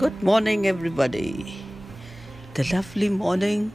Good morning, everybody. The lovely morning,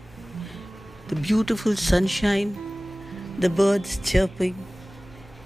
the beautiful sunshine, the birds chirping,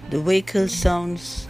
the vehicle sounds,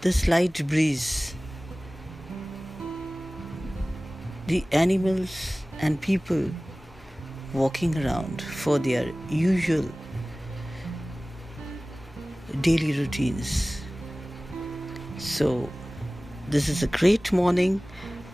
the slight breeze, the animals and people walking around for their usual daily routines. So, this is a great morning.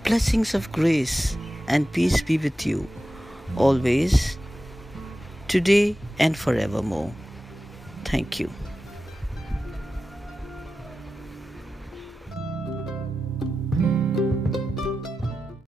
Blessings of grace and peace be with you always, today, and forevermore. Thank you.